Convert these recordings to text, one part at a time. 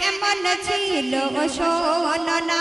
কেমন ছিল শোন না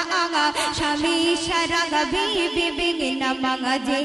স্বামী সারা বিবি বিঘ্ন মাঝে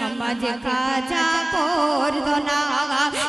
নামাজ কাজা করত না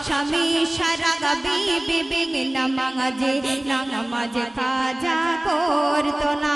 স্বামী সারা বিবি বিঘ্ন মাঝে নামাজ কাজা করত না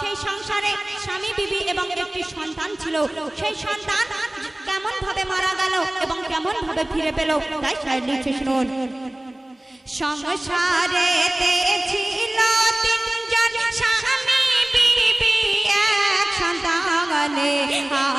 সেই সংসারে স্বামী বিবি এবং একটি সন্তান ছিল। সেই সন্তান কেমন ভাবে মারা গেল এবং কেমন ভাবে ফিরে পেল, তাই শুনুন। সংসারেতে ছিল তিনজন স্বামী, বিবি, এক সন্তানে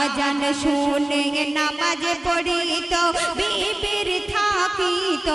আজান শুনে নামাজ পড়িত, বিবির থাকিত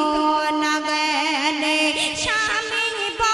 না জ্ঞানে স্বামী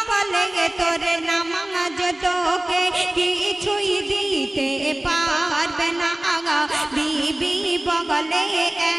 বলে, তোর নামাজ তোকে কিছুই দিতে পারবে না আগা। বিবি বগলে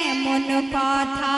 এমন কথা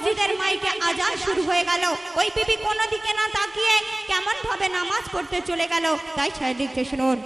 মসজিদের মাইকে আজান শুরু হয়ে গেল। ওই পিপি কোনো দিকে না তাকিয়ে কেমন ভাবে নামাজ পড়তে চলে গেল। তাই লিখতে শুনুন।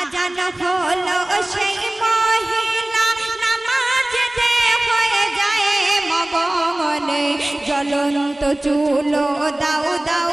আজান হলো সেই মহিলা, নামাজ যে হয়ে যায় মগনে জ্বলন্ত চুলো দাও দাও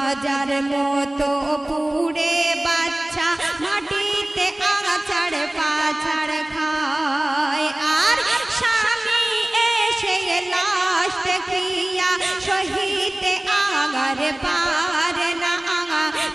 ভাজার মতো পুড়ে বাচ্চা মাটিতে আছাড় পাছাড় খায়। আর স্বামী এসে লাশ দেখিয়া সহিতে আগার পার না।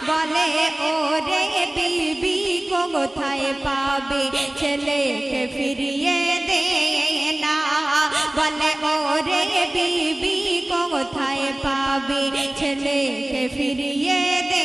বলে, ওরে বিবি, কোথায় পাবে? ছেলেকে ফিরিয়ে দে না। বলে, ওরে বিবি কোথায় পাবে ছেলেকে ফিরিয়ে দে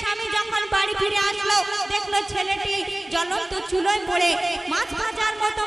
স্বামী যখন বাড়ি ফিরে আসলো, দেখল ছেলেটি জ্বলন্ত চুলোয় পড়ে, মাছ ভাজার মতো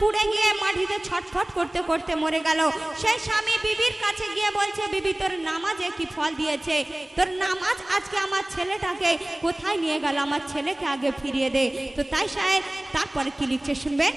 পুড়ে গিয়ে মাটিতে ছটফট করতে করতে মরে গেল। সেই স্বামী বিবির কাছে গিয়ে বলছে, বিবি, তোর নামাজে কি ফল দিয়েছে? তোর নামাজ আজকে আমার ছেলেটাকে কোথায় নিয়ে গেল? আমার ছেলেকে আগে ফিরিয়ে দে। তো তাই সাহেব তারপরে কি লিখছে শুনবেন?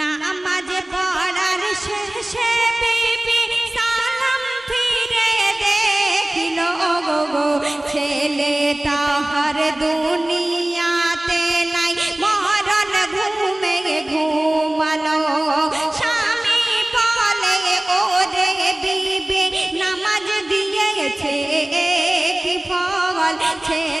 নামাজ পড়ার শেষে বিবি সালাম ফিরে দেখিল গো, ছেলে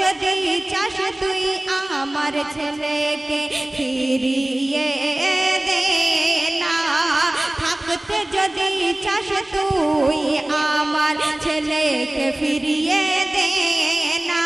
যদি চাস তুই আমার ছেলেকে ফিরিয়ে দে না, থাকতে যদি চাস তুই আমার ছেলেকে ফিরিয়ে দে না।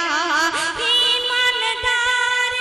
ইমানদার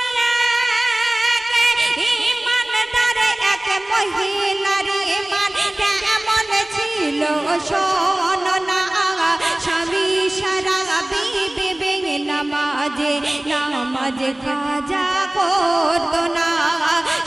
নামাজ খাজা করত না,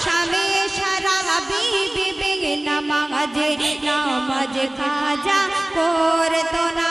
স্বামী সারা বিবি বিং নামাজে, নামাজ খাজা করত না।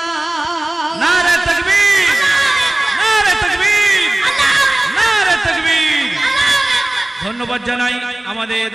ধন্যবাদ জানাই আমাদের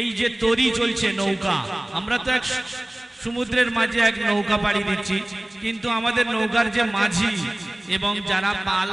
এই যে তরি চলছে নৌকা, আমরা তো এক সমুদ্রের মাঝে এক নৌকা পাড়ি দিচ্ছি, কিন্তু আমাদের নৌকার যে মাঝি এবং যারা পাল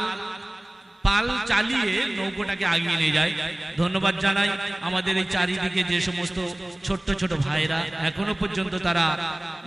পাল চালিয়ে নৌকোটাকে আগিয়ে নিয়ে যায়। ধন্যবাদ জানাই আমাদের এই চারিদিকে যে সমস্ত ছোট্ট ছোট ভাইরা এখনও পর্যন্ত তারা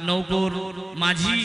নৌকোর মাঝি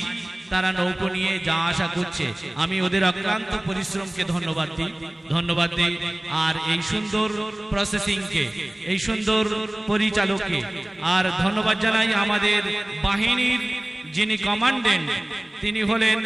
তারা নৌকো নিয়ে যা আশা করছে। আমি ওদের অক্লান্ত পরিশ্রমকে ধন্যবাদ দিই। ধন্যবাদ দিই। আর এই সুন্দর প্রসেসিংকে এই সুন্দর পরিচালককে আর ধন্যবাদ জানাই আমাদের বাহিনীর যিনি কমান্ডেন্ট তিনি হলেন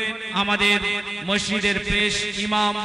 আমাদের মসজিদের পেশ ইমাম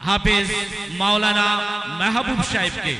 হাফেজ মাওলানা মাহবুব সাহেবকে।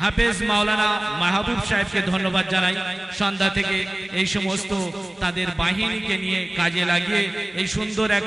হাফেজ মাওলানা মাহবুব সাহেবকে ধন্যবাদ জানাই। সন্ধ্যা থেকে এই সমস্ত তাদের বাহিনীকে নিয়ে কাজে লাগিয়ে এই সুন্দর এক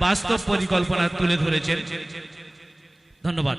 বাস্তব পরিকল্পনা তুলে ধরেছেন। ধন্যবাদ।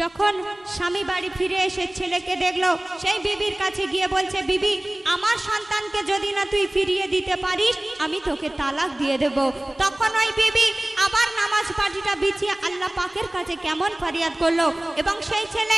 যখন স্বামী বাড়ি ফিরে এসে ছেলেকে দেখল, সেই বিবির কাছে গিয়ে বলছে, বিবি, আমার সন্তানকে যদি না তুই ফিরিয়ে দিতে পারিস, আমি তোকে তালাক দিয়ে দেব। তখন ওই বিবি আবার নামাজ পাটিটা বিছিয়ে আল্লাহ পাকের কাছে কেমন ফরিয়াদ করল এবং সেই ছেলে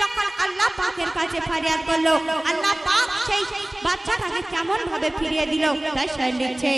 যখন আল্লাহ পাকের কাছে ফরিয়াদ করল, আল্লাহ পাক সেই বাচ্চাটাকে কেমন ভাবে ফিরিয়ে দিল, তাই লিখছে,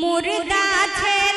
মুর্দা ছেলে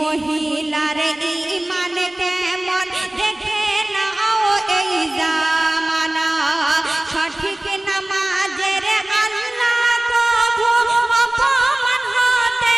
মহিলার ইমান কেমন দেখে এই জামানা। সঠিক নামাজের আল্লাহ কবু অপমান হতে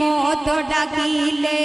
মতো ডাকিলে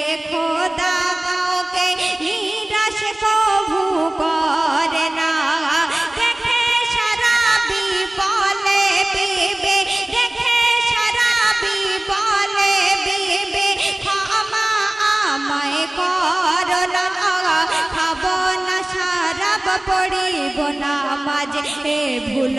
পড়িব না মাঝে। এ ভুল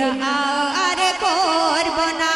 আর করব না।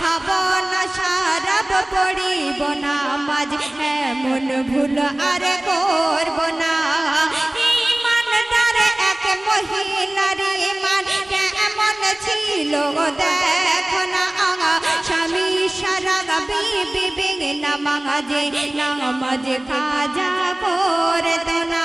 খাব না, সারাব পড়িব না মাঝে। এমন ভুল আর করব না। ইমানদার এক মহিলার ইমান কেমন ছিল দেখো না। স্বামী সারা বিবি বিঘ্না মাঝে নামাজে কাজা করতো না।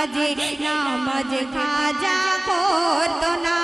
কাজে নামাজ খাজা করত না।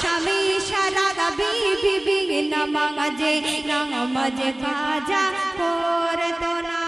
স্বামী সারা বিবি বিবি নামাজে, নামাজ খাজা করত না।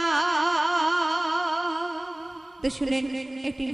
তো একটি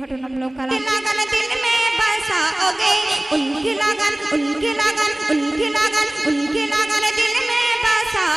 উনকি লাগান উনকি লাগান উনকি লাগান উনকি লাগান দিল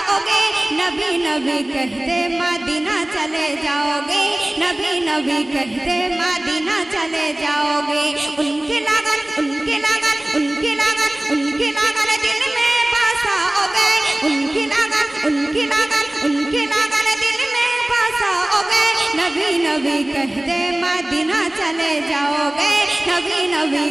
बसाओगे नबी नबी कहते मदीना चले जाओगे। नबी नबी कहते मदीना चले जाओगे। उनकी लगन उनकी लगन उनकी लगन उनकी लगन दिल में बसाओगे उनकी लगन उनकी लगन उनकी लगन दिल में बसाओगे नबी नबी कहते मदीना चले जाओगे। नबी नबी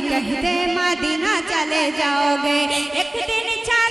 कहते मदीना चले जाओगे। एक दिन चलोगे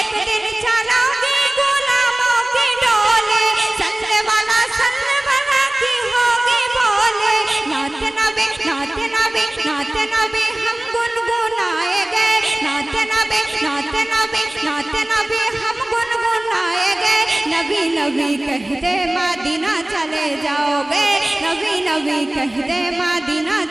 एक दिन चलोगे गुलामों की डोले। सल्ले वाला सल्ले वाला की होगी बोले। नाते नबी नाते नबी नाते नबी हम गुनगुनाएँगे नाते नबी नाते नबी नाते नबी हम गुनगुनाएँगे नबी नबी कहते मदीना चले जाओगे। नबी नबी कहते मदीना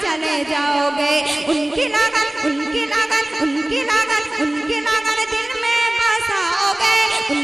चले जाओगे। उनकी लगन उनकी लगन उनकी लगन उनकी लगन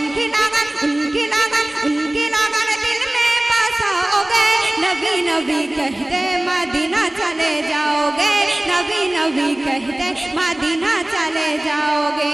उनकी लगन उनकी लगन उनकी लगन दिल में बसाओगे नबी नबी कहते, मदीना चले जाओगे। नबी नबी कहते, मदीना चले जाओगे।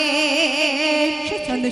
छंद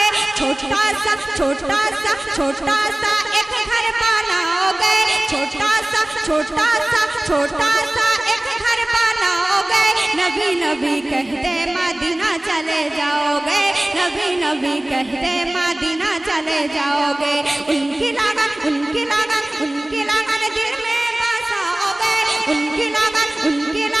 छोटा सा छोटा सा छोटा सा एक घर बनाओगे छोटा सा छोटा सा छोटा सा एक घर बनाओगे नबी नबी कहते मदीना चले जाओगे। नबी नबी कहते मदीना चले जाओगे। उनकी लगन उनकी लगन उनकी लगन दिल में बसाओगे। उनकी लगन उनकी लगन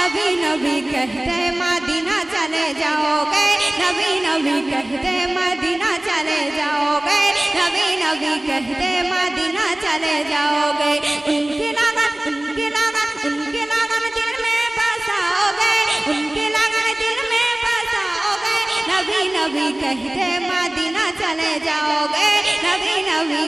नबी नबी कहते मदीना चले जाओगे। नबी नबी कहते मदीना चले जाओगे। नबी नबी कहते मदीना चले जाओगे। उनकी लगन उनकी लगन उनकी लगन दिल में बसाओगे। उनकी लगन दिल में बसाओगे। नबी नबी कहते मदीना चले जाओगे। नबी नबी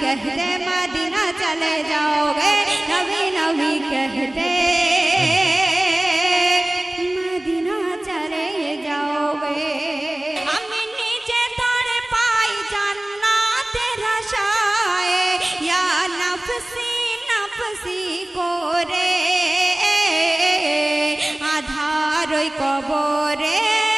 कहते मदीना चले जाओगे।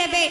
দেবে।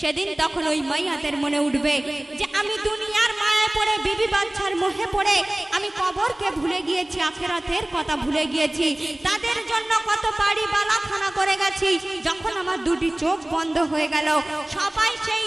সেদিন তখন ওই মাইয়াদের মনে উঠবে যে আমি দুনিয়ার মায়ায় পড়ে, বিবি বাচ্চার মোহে পড়ে, আমি কবরকে ভুলে গিয়েছি, আখেরাতের কথা ভুলে গিয়েছি। তাদের জন্য কত বাড়ি বালাখানা করে গেছি, যখন আমার দুটি চোখ বন্ধ হয়ে গেল। সবাই সেই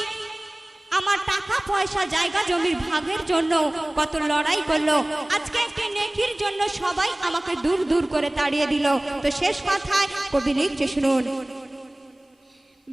আমার টাকা, পয়সা, জায়গা, জমির ভাগের জন্য কত লড়াই করল। আজকে একটি নেকির জন্য সবাই আমাকে দূর দূর করে তাড়িয়ে দিল। তো শেষ কথায় কবি লিখছে, শুনুন।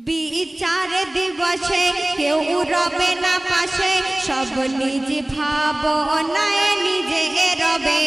বিচার দিবসে কেউ রবে না পাশে, সব নিজ ভাবনায় নিজে রবে।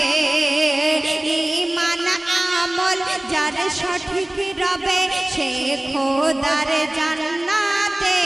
ইমান আমল যার সঠিক রবে, সে খোদার জান্নাতে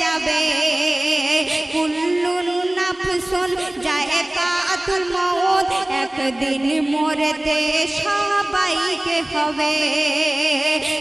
যাবে। কুল্লুন নাফসুন জায়কাতুল মউত, একদিন মরতে সবাইকে হবে।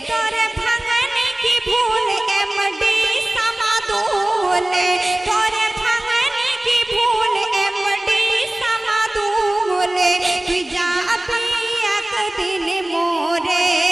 তোরে সামাদুলে তোরে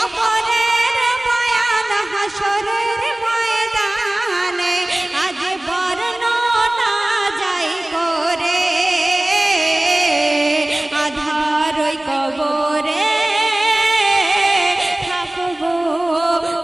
কবরের বয়ান হাসরের ময়দানে আজ বর্ণনা যাই করে আধার ওই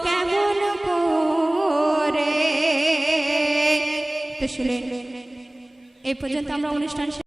কেমন করে? তো এই পর্যন্ত আমরা অনুষ্ঠান